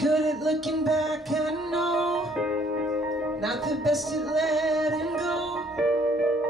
good at looking back, I know. Not the best at letting go.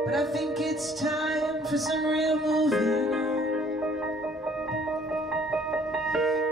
But I think it's time for some real moving on.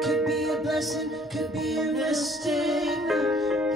Could be a blessing, could be a mistake.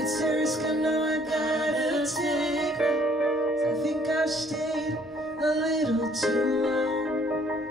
It's a risk I know I gotta take. I think I stayed a little too long.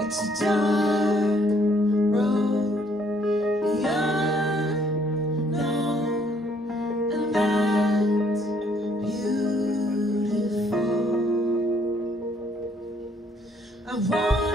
It's a dark. of.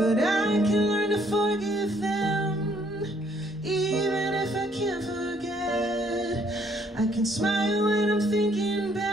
But I can learn to forgive them, even if I can't forget. I can smile when I'm thinking back.